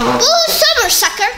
Ooh, summer sucker.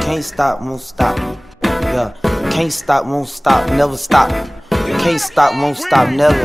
Can't stop, won't stop. Yeah, can't stop, won't stop, never stop. Can't stop, won't stop, never.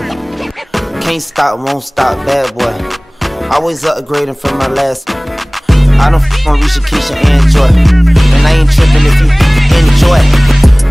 Can't stop, won't stop, bad boy. Always upgrading from my last. I don't f on Risha, Keisha, and Joy. And I ain't tripping if you enjoy.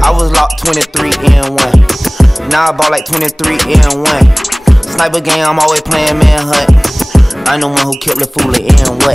I was locked 23 and 1. Now I bought like 23 and 1. Sniper game, I'm always playing manhunt. I'm the one who killed the fool and what?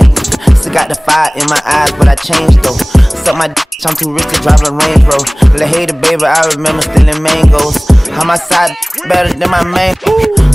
Still got the fire in my eyes, but I changed though. Suck my d, I'm too rich to drive a Range Rover. Let hater baby, I remember stealing mangoes. How my side better than my main?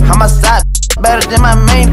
How my side better than my main?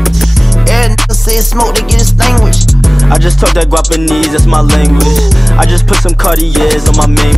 Every nigga say smoke, they get extinguished. I just talk that Guapanese, that's my language. I just put some Cartiers on my main.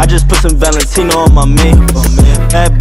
I just put some Valentino on my main.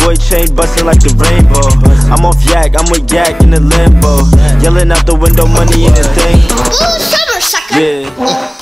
Boy chain busting like the rainbow. I'm off yak, I'm with yak in the limbo. Yelling out the window, money in the thing. Ooh, summer sucker. Yeah.